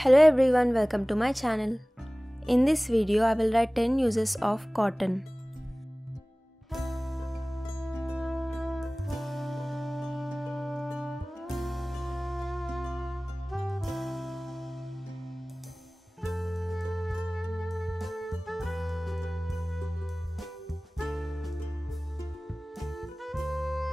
Hello everyone, welcome to my channel. In this video, I will write 10 uses of cotton.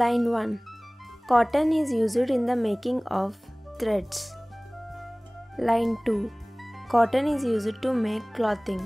Line 1 Cotton is used in the making of threads. Line 2 Cotton is used to make clothing.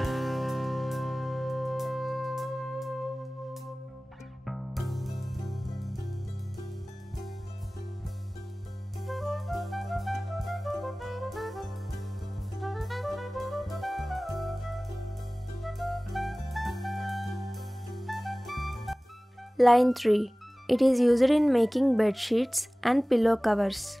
Line 3 It is used in making bed sheets and pillow covers.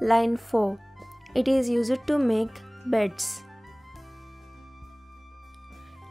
Line 4 It is used to make beds.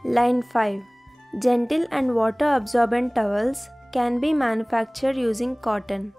Line 5 Gentle and water absorbent towels can be manufactured using cotton.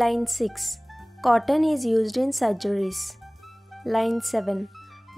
Line 6 Cotton is used in surgeries. Line 7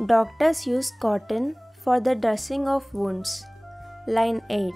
Doctors use cotton for the dressing of wounds. Line 8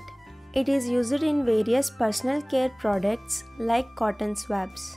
It is used in various personal care products like cotton swabs.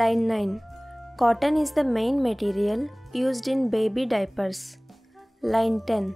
Line 9 Cotton is the main material used in baby diapers. Line 10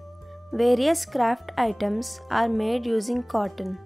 Various craft items are made using cotton.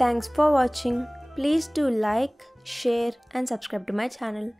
Thanks for watching. Please do like, share and subscribe to my channel.